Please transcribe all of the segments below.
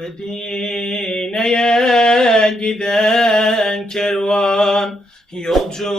Medine'ye giden kervan Yolcuları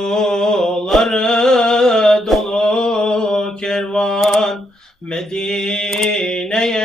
dolu kervan. Medine'ye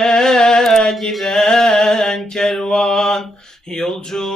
giden kervan Yolcuları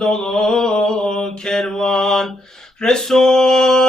dolu kervan. Resulullah'a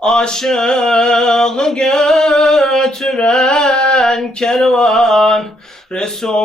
Aşığı götüren kervan Resulullah'a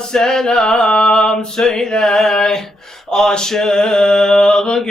selam söyle. Aşığı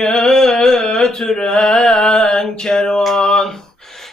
götüren kervan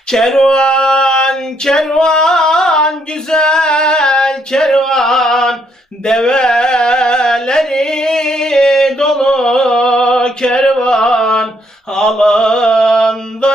Kervan, kervan, güzel kervan Develeri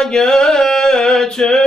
Götürün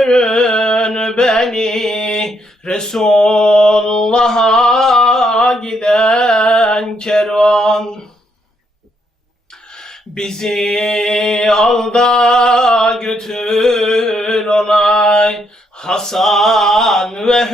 beni. Resulullah'a giden kervan Bizi al da götür onay. Hasan ve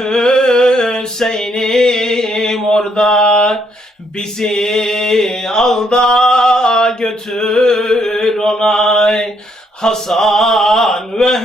Hüseyin'im orada Bizi al da götür onay Hasan ve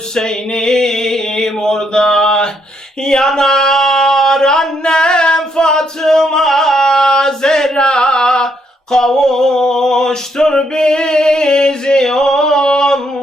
Hüseyin'im orada. Yanar annem Fatıma Zehra Kavuştur bizi onlara.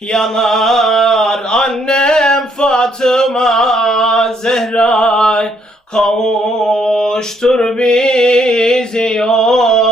Yanar annem Fatıma Zehra Kavuştur bizi onlara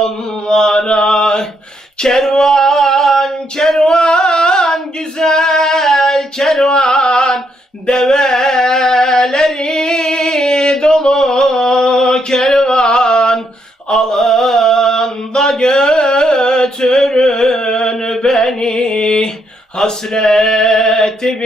kervan Develeri dolu kervan Alın da götürün beni. Hasreti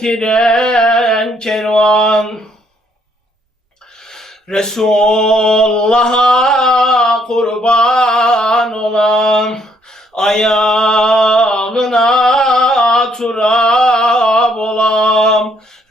bitiren kervan Resulullah'a kurban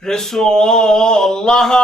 Resulullah'a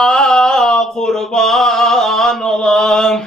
kurban olam.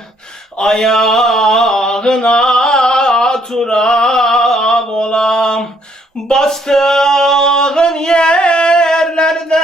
Ayağına turab olam. Bastığın yerlerde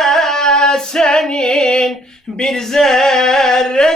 senin bir zerrecik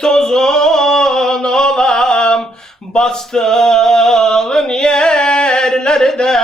tozun olam. Bastığın yerlerde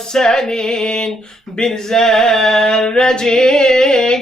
senin bir zerrecik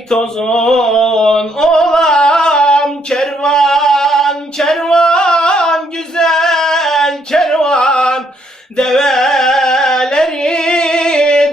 tozun olam Kervan, kervan, güzel kervan. Develeri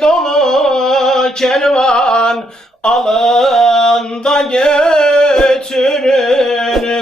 dolu kervan Alın da götürün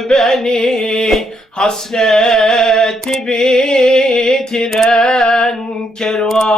beni. Hasreti bitiren kervan